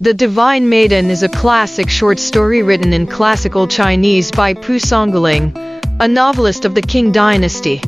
The Divine Maiden is a classic short story written in classical Chinese by Pu Songling, a novelist of the Qing dynasty.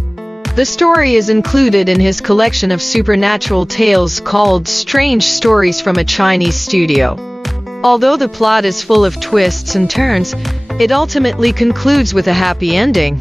The story is included in his collection of supernatural tales called Strange Stories from a Chinese Studio. Although the plot is full of twists and turns, it ultimately concludes with a happy ending.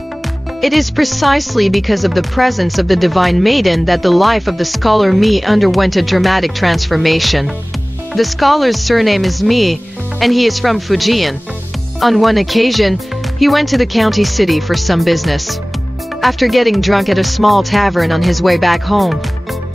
It is precisely because of the presence of the Divine Maiden that the life of the scholar Mi underwent a dramatic transformation. The scholar's surname is Mi, and he is from Fujian. On one occasion, he went to the county city for some business. After getting drunk at a small tavern on his way back home,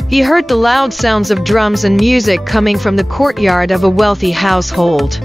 he heard the loud sounds of drums and music coming from the courtyard of a wealthy household.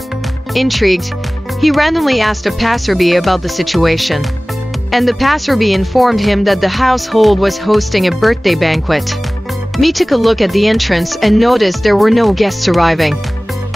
Intrigued, he randomly asked a passerby about the situation. And the passerby informed him that the household was hosting a birthday banquet. Mi took a look at the entrance and noticed there were no guests arriving.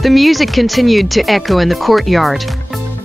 The music continued to echo in the courtyard.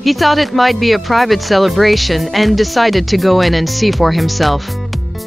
He thought it might be a private celebration and decided to go in and see for himself.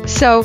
So,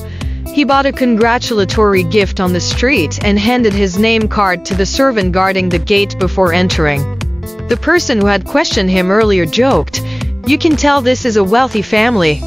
he bought a congratulatory gift on the street and handed his name card to the servant guarding the gate before entering. The person who had questioned him earlier joked, You can tell this is a wealthy family.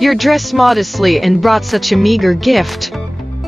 You're dressed modestly and brought such a meager gift.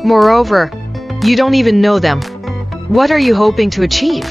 Moreover, you don't even know them. What are you hoping to achieve?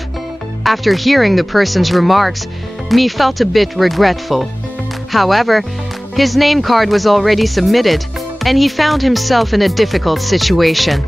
After hearing the person's remarks, Mi felt a bit regretful. However, his name card was already submitted, and he found himself in a difficult situation.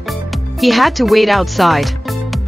He had to wait outside.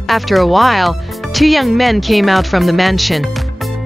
After a while, two young men came out from the mansion.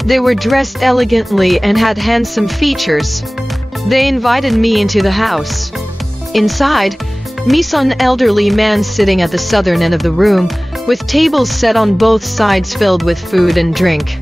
They were dressed elegantly and had handsome features. They invited Mi into the house. Inside, Mi saw an elderly man sitting at the southern end of the room, with tables set on both sides filled with food and drink.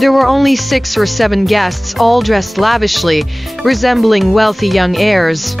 There were only six or seven guests, all dressed lavishly, resembling wealthy young heirs.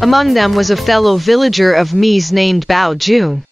Among them was a fellow villager of Mi's named Bao Jun.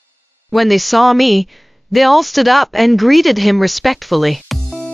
When they saw Mi, they all stood up and greeted him respectfully.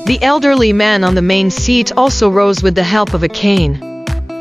The elderly man on the main seat also rose with the help of a cane.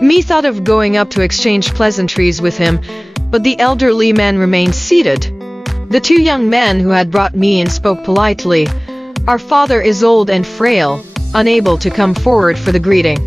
Mi thought of going up to exchange pleasantries with him, but the elderly man remained seated. The two young men who had brought Mi in spoke politely. Our father is old and frail, unable to come forward for the greeting.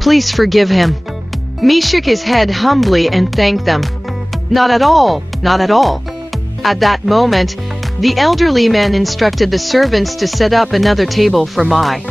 Please forgive him. Mi shook his head humbly and thanked them. Not at all, not at all. At that moment, the elderly man instructed the servants to set up another table for Mai.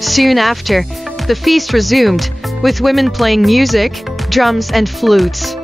Soon after, the feast resumed, with women playing music, drums and flutes.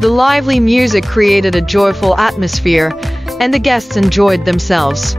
The lively music created a joyful atmosphere, and the guests enjoyed themselves.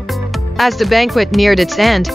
As the banquet neared its end,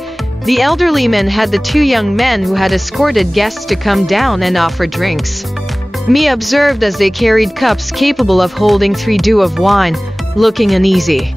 the elderly men had the two young men who had escorted guests to come down and offer drinks. Mi observed as they carried cups capable of holding three dou of wine, looking uneasy.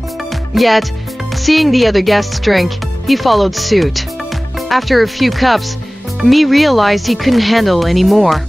Yet, seeing the other guests drink, he followed suit. After a few cups, Mi realized he couldn't handle any more.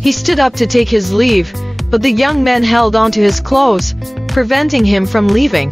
He stood up to take his leave, but the young man held onto his clothes, preventing him from leaving.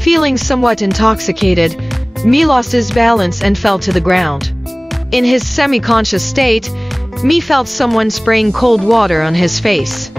Feeling somewhat intoxicated, Mi lost his balance and fell to the ground. In his semi-conscious state, Mi felt someone spraying cold water on his face.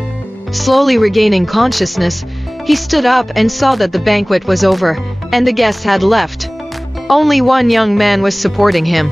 Slowly regaining consciousness, he stood up and saw that the banquet was over, and the guests had left. Only one young man was supporting him.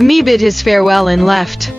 Mi bid his farewell and left.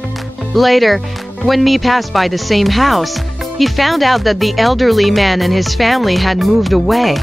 Later, when Mi passed by the same house, he found out that the elderly man and his family had moved away.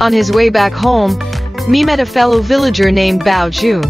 On his way back home, Mi met a fellow villager named Bao Jun.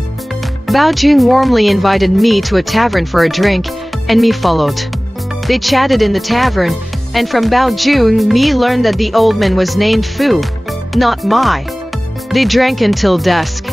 Bao Jun warmly invited Mi to a tavern for a drink, and Mi followed. They chatted in the tavern, and from Bao Jun, Mi learned that the old man was named Fu, not Mai. They drank until dusk.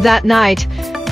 That night,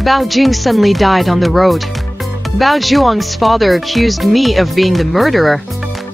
Bao Jun suddenly died on the road. Bao Zhuang's father accused Mi of being the murderer.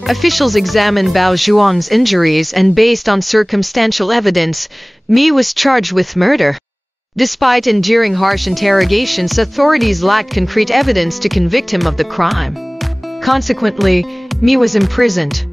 Officials examined Bao Zhuang's injuries and based on circumstantial evidence, Mi was charged with murder. Despite enduring harsh interrogations, authorities lacked concrete evidence to convict him of the crime. Consequently, Mi was imprisoned.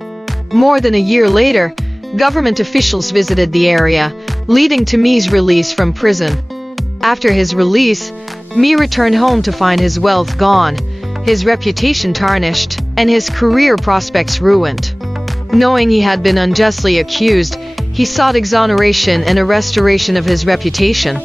More than a year later, government officials visited the area, leading to Mi's release from prison. After his release, Mi returned home to find his wealth gone, his reputation tarnished, and his career prospects ruined. Knowing he had been unjustly accused, he sought exoneration and a restoration of his reputation.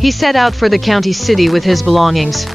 He set out for the county city with his belongings.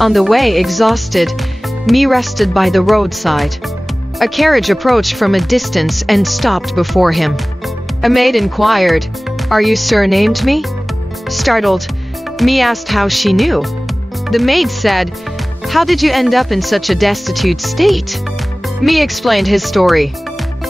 On the way, exhausted, Mi rested by the roadside. A carriage approached from a distance and stopped before him. A maid inquired, Are you surnamed Mi? Startled, Mi asked how she knew. The maid said, How did you end up in such a destitute state? Mi explained his story.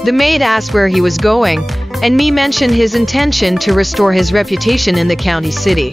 The maid asked where he was going, and Mi mentioned his intention to restore his reputation in the county city.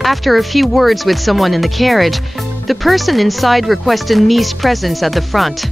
After a few words with someone in the carriage, the person inside requested Mi's presence at the front.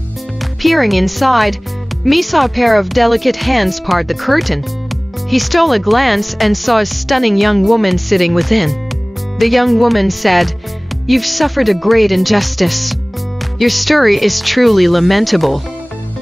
Peering inside, Mi saw a pair of delicate hands part the curtain. He stole a glance and saw a stunning young woman sitting within. The young woman said, You've suffered a great injustice. Your story is truly lamentable.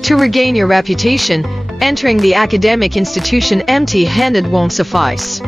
To regain your reputation, entering the academic institution empty-handed won't suffice.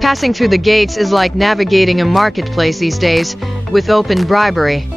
Passing through the gates is like navigating a marketplace these days, with open bribery.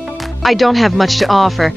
I don't have much to offer,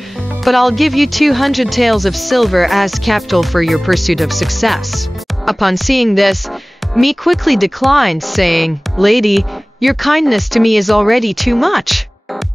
but I'll give you 200 taels of silver as capital for your pursuit of success. Upon seeing this, Mi quickly declined, saying, Lady, your kindness to me is already too much.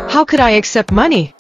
How could I accept money?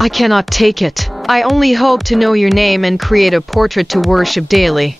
I cannot take it. I only hope to know your name and create a portrait to worship daily.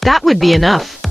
That would be enough.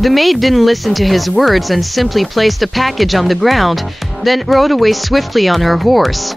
The maid didn't listen to his words and simply placed a package on the ground, then rode away swiftly on her horse.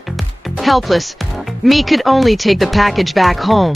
Helpless, Mi could only take the package back home.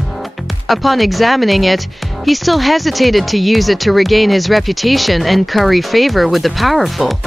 Upon examining it, he still hesitated to use it to regain his reputation and curry favor with the powerful.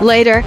Later,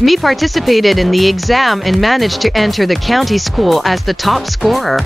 Mi participated in the exam and managed to enter the county school as the top scorer.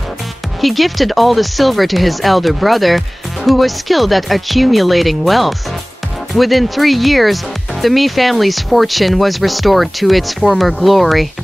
He gifted all the silver to his elder brother, who was skilled at accumulating wealth. Within three years, the Mi family's fortune was restored to its former glory.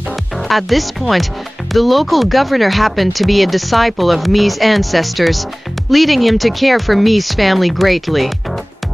At this point, the local governor happened to be a disciple of Mi's ancestors, leading him to care for Mi's family greatly.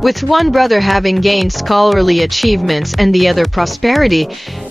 With one brother having gained scholarly achievements and the other prosperity,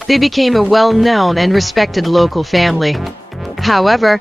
they became a well-known and respected local family. However,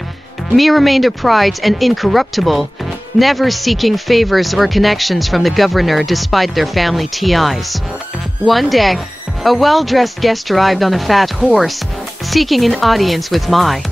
Mi remained upright and incorruptible, never seeking favors or connections from the governor despite their family ties. One day, a well-dressed guest arrived on a fat horse, seeking an audience with Mai.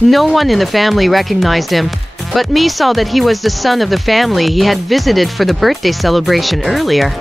No one in the family recognized him, but Mi saw that he was the son of the family he had visited for the birthday celebration earlier.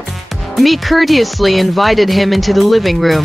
Mi courteously invited him into the living room.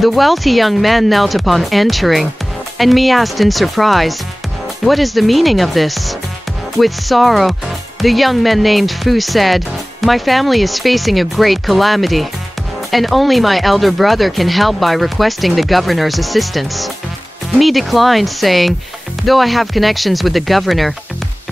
The wealthy young man knelt upon entering, and Mi asked in surprise, What is the meaning of this? With sorrow, the young man named Fu said, My family is facing a great calamity, and only my elder brother can help by requesting the governor's assistance. Mi declined, saying, though I have connections with the governor.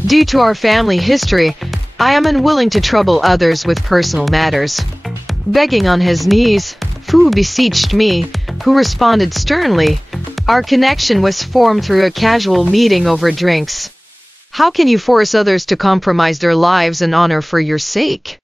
Due to our family history, I am unwilling to trouble others with personal matters. Begging on his knees, Fu beseeched Mi, who responded sternly, Our connection was formed through a casual meeting over drinks. How can you force others to compromise their lives and honor for your sake?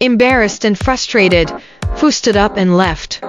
Embarrassed and frustrated, Fu stood up and left.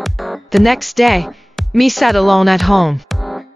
The next day, Mi sat alone at home.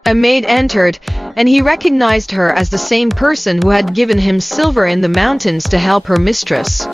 A maid entered, and he recognized her as the same person who had given him silver in the mountains to help her mistress.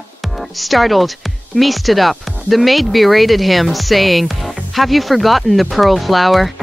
Startled, Mi stood up. The maid berated him, saying, Have you forgotten the pearl flower?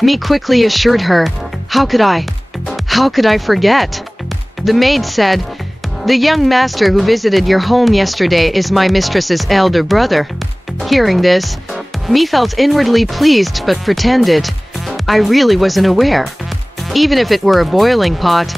Mi quickly assured her, How could I? How could I forget? The maid said, The young master who visited your home yesterday is my mistress's elder brother. Hearing this, Mi felt inwardly pleased but pretended, I really wasn't aware. Even if it were a boiling pot,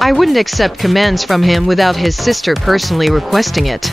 I wouldn't accept commands from him without his sister personally requesting it.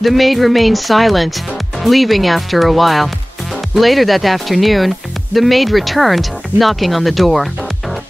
The maid remained silent, leaving after a while. Later that afternoon, the maid returned, knocking on the door.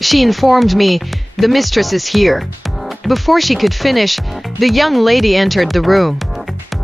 She informed Mi, the mistress is here. Before she could finish, the young lady entered the room.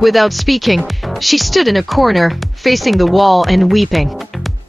Without speaking, she stood in a corner, facing the wall and weeping.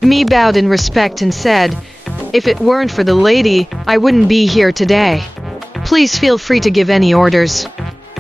Mi bowed in respect and said, If it weren't for the lady, I wouldn't be here today. Please feel free to give any orders.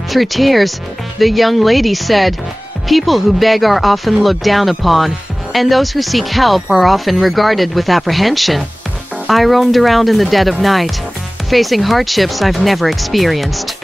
Through tears, the young lady said, People who beg are often looked down upon, and those who seek help are often regarded with apprehension. I roamed around in the dead of night, facing hardships I've never experienced.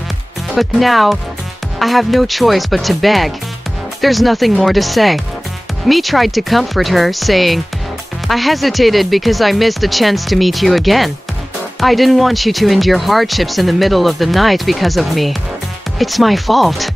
But now, I have no choice but to beg. There's nothing more to say. Mi tried to comfort her, saying, I hesitated because I missed the chance to meet you again. I didn't want you to endure hardships in the middle of the night because of me. It's my fault.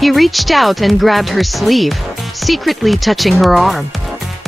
He reached out and grabbed her sleeve, secretly touching her arm.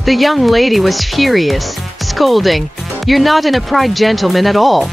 The young lady was furious, scolding, You're not an upright gentleman at all.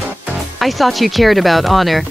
I thought you cared about honor,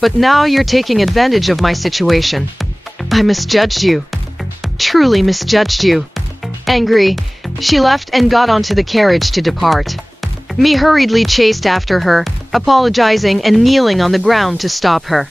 but now you're taking advantage of my situation. I misjudged you. Truly misjudged you. Angry, she left and got onto the carriage to depart. Mi hurriedly chased after her, apologizing and kneeling on the ground to stop her.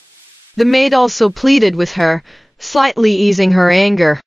The maid also pleaded with her, slightly easing her anger.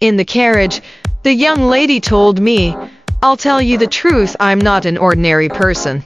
In the carriage, the young lady told Mi, I'll tell you the truth, I'm not an ordinary person.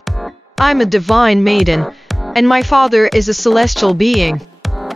I'm a divine maiden, and my father is a celestial being.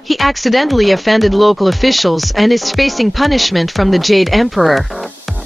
He accidentally offended local officials and is facing punishment from the Jade Emperor.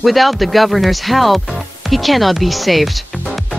Without the governor's help, he cannot be saved.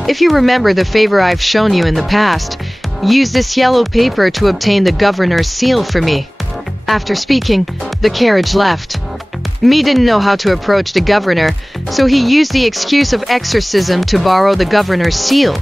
If you remember the favor I've shown you in the past, use this yellow paper to obtain the governor's seal for me. After speaking, the carriage left. Mi didn't know how to approach the governor, so he used the excuse of exorcism to borrow the governor's seal.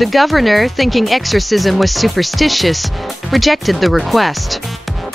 The governor, thinking exorcism was superstitious, rejected the request.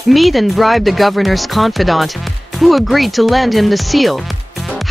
Mi then bribed the governor's confidant, who agreed to lend him the seal.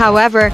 However,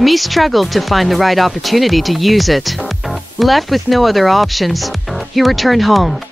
Mi struggled to find the right opportunity to use it. Left with no other options, he returned home.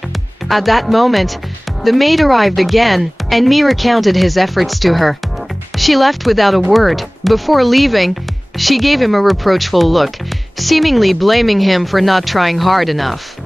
At that moment, the maid arrived again, and Mi recounted his efforts to her. She left without a word. Before leaving, she gave him a reproachful look, seemingly blaming him for not trying hard enough.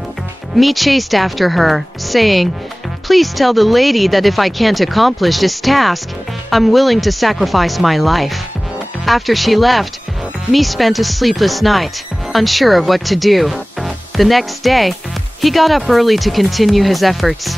Mi chased after her, saying, Please tell the lady that if I can't accomplish this task, I'm willing to sacrifice my life. After she left, Mi spent a sleepless night, unsure of what to do. The next day, he got up early to continue his efforts.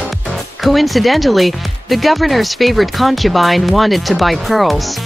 Coincidentally, the governor's favorite concubine wanted to buy pearls.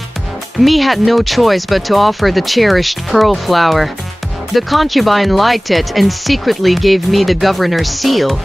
Mi had no choice but to offer the cherished pearl flower. The concubine liked it and secretly gave Mi the governor's seal.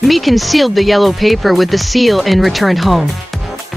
Mi concealed the yellow paper with the seal and returned home.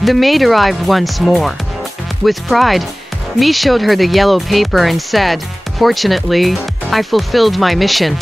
The maid arrived once more. With pride, Mi showed her the yellow paper and said, Fortunately, I fulfilled my mission.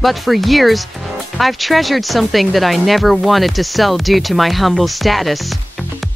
But for years, I've treasured something that I never wanted to sell due to my humble status.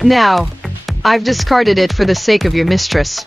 Now, I've discarded it for the sake of your mistress.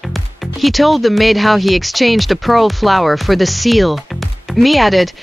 He told the maid how he exchanged a pearl flower for the seal. Mi added,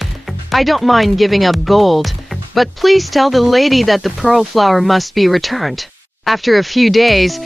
I don't mind giving up gold, but please tell the lady that the pearl flower must be returned. After a few days,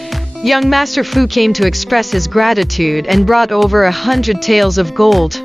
young Master Fu came to express his gratitude and brought over a hundred taels of gold.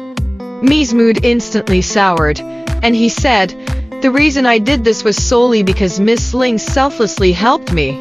Mi's mood instantly soured, and he said, the reason I did this was solely because Miss Ling selflessly helped me.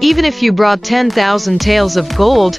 Even if you brought 10,000 taels of gold,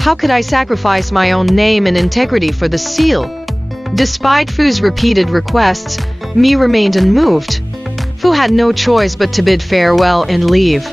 how could I sacrifice my own name and integrity for the seal? Despite Fu's repeated requests, Mi remained unmoved. Fu had no choice but to bid farewell and leave.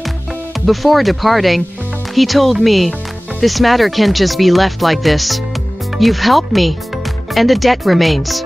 Before departing, he told Mi, this matter can't just be left like this. You've helped me, and the debt remains.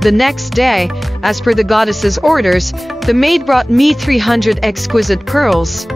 The next day, as per the goddess's orders, the maid brought Mi 300 exquisite pearls,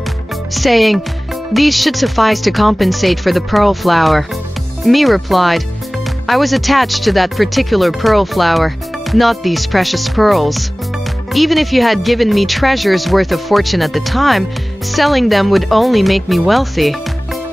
saying, These should suffice to compensate for the pearl flower. Mi replied, I was attached to that particular pearl flower, not these precious pearls. Even if you had given me treasures worth a fortune at the time, selling them would only make me wealthy.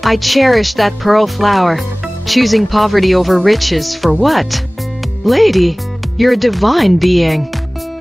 I cherish that pearl flower, choosing poverty over riches for what? Lady, you're a divine being.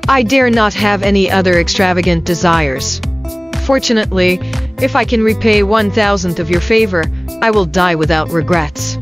I dare not have any other extravagant desires. Fortunately, if I can repay one thousandth of your favor, I will die without regrets.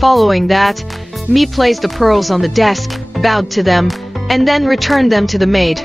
Following that, Mi placed the pearls on the desk, bowed to them, and then returned them to the maid.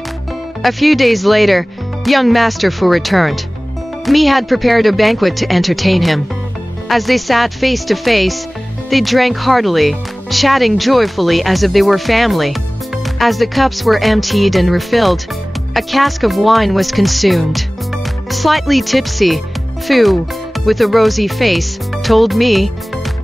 A few days later, young Master Fu returned. Mi had prepared a banquet to entertain him. As they sat face to face, they drank heartily, chatting joyfully as if they were family. As the cups were emptied and refilled, a cask of wine was consumed. Slightly tipsy, Fu, with a rosy face, told Mi,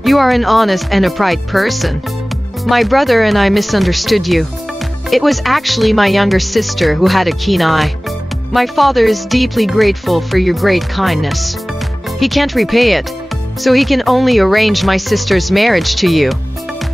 You are an honest and upright person. My brother and I misunderstood you. It was actually my younger sister who had a keen eye. My father is deeply grateful for your great kindness. He can't repay it, so he can only arrange my sister's marriage to you.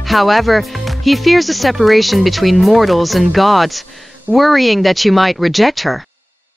However, he fears a separation between mortals and gods, worrying that you might reject her.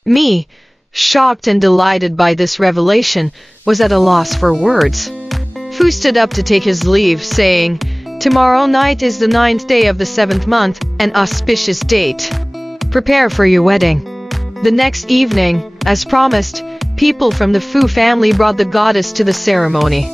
Mi, shocked and delighted by this revelation, was at a loss for words. Fu stood up to take his leave, saying, Tomorrow night is the ninth day of the seventh month, an auspicious date. Prepare for your wedding. The next evening, as promised, people from the Fu family brought the goddess to the ceremony.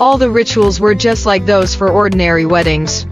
All the rituals were just like those for ordinary weddings.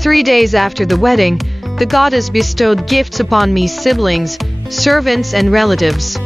Three days after the wedding, the goddess bestowed gifts upon Mi siblings, servants and relatives.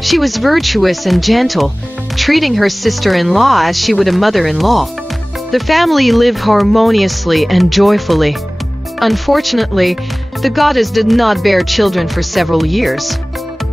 She was virtuous and gentle, treating her sister-in-law as she would a mother-in-law. The family lived harmoniously and joyfully. Unfortunately, the goddess did not bear children for several years.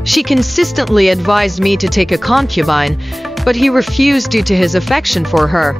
She consistently advised Mi to take a concubine, but he refused due to his affection for her.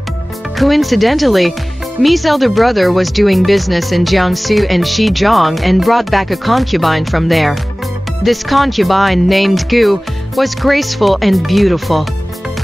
Coincidentally, Mi's elder brother was doing business in Jiangsu and Xizang and brought back a concubine from there. This concubine, named Gu, was graceful and beautiful.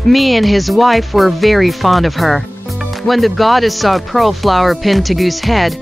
Mi and his wife were very fond of her. When the goddess saw a pearl flower pinned to Gu's head,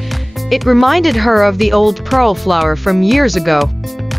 it reminded her of the old pearl flower from years ago.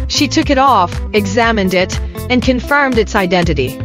She took it off, examined it, and confirmed its identity.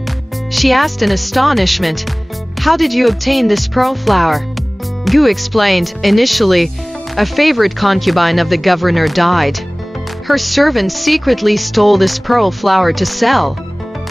She asked in astonishment, How did you obtain this pearl flower? Gu explained, initially, a favorite concubine of the governor died. Her servant secretly stole this pearl flower to sell.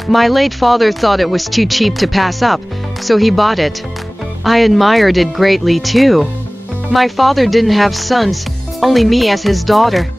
My late father thought it was too cheap to pass up, so he bought it. I admired it greatly too. My father didn't have sons, only me as his daughter.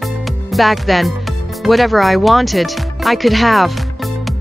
Back then, whatever I wanted, I could have.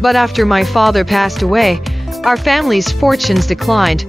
But after my father passed away, our family's fortunes declined,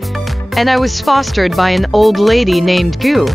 and I was fostered by an old lady named Gu.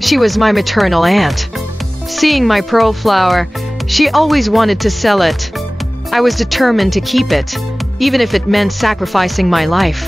She was my maternal aunt. Seeing my pearl flower, she always wanted to sell it. I was determined to keep it, even if it meant sacrificing my life.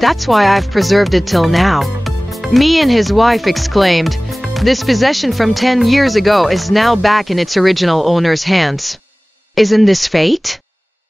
That's why I've preserved it till now. Mi and his wife exclaimed, this possession from 10 years ago is now back in its original owner's hands. Isn't this fate?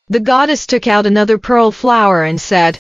The goddess took out another pearl flower and said,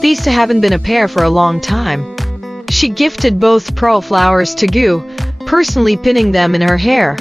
these two haven't been a pair for a long time. She gifted both pearl flowers to Gu, personally pinning them in her hair.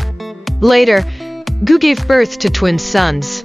Later, Gu gave birth to twin sons.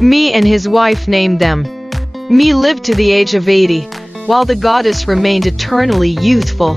Mi and his wife named them. Mi lived to the age of 80, while the goddess remained eternally youthful.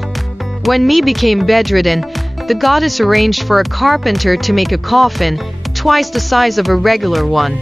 When Mi became bedridden, the goddess arranged for a carpenter to make a coffin, twice the size of a regular one.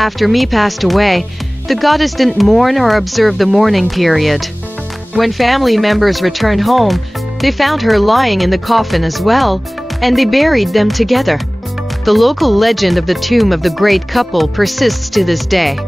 After Mi passed away, the goddess didn't mourn or observe the mourning period. When family members returned home, they found her lying in the coffin as well, and they buried them together. The local legend of the tomb of the great couple persists to this day.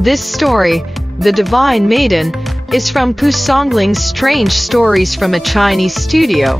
This story, The Divine Maiden, is from Pu Songling's Strange Stories from a Chinese Studio.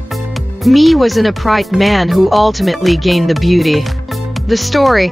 Mi was an upright man who ultimately gained the beauty. The story,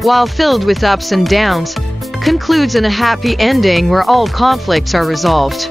while filled with ups and downs, concludes in a happy ending where all conflicts are resolved.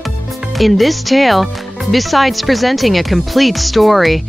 In this tale, besides presenting a complete story,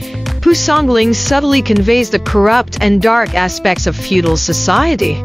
Pu Songling subtly conveys the corrupt and dark aspects of feudal society.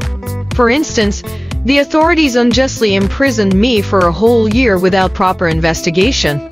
For instance, the authorities unjustly imprisoned Mi for a whole year without proper investigation.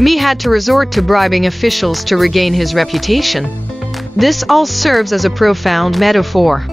Mi had to resort to bribing officials to regain his reputation. This all serves as a profound metaphor.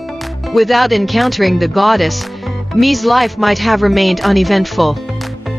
Without encountering the goddess, Mi's life might have remained uneventful.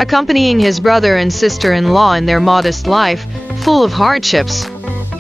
Accompanying his brother and sister-in-law in their modest life, full of hardships.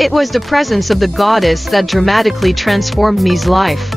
It was the presence of the goddess that dramatically transformed Mi's life.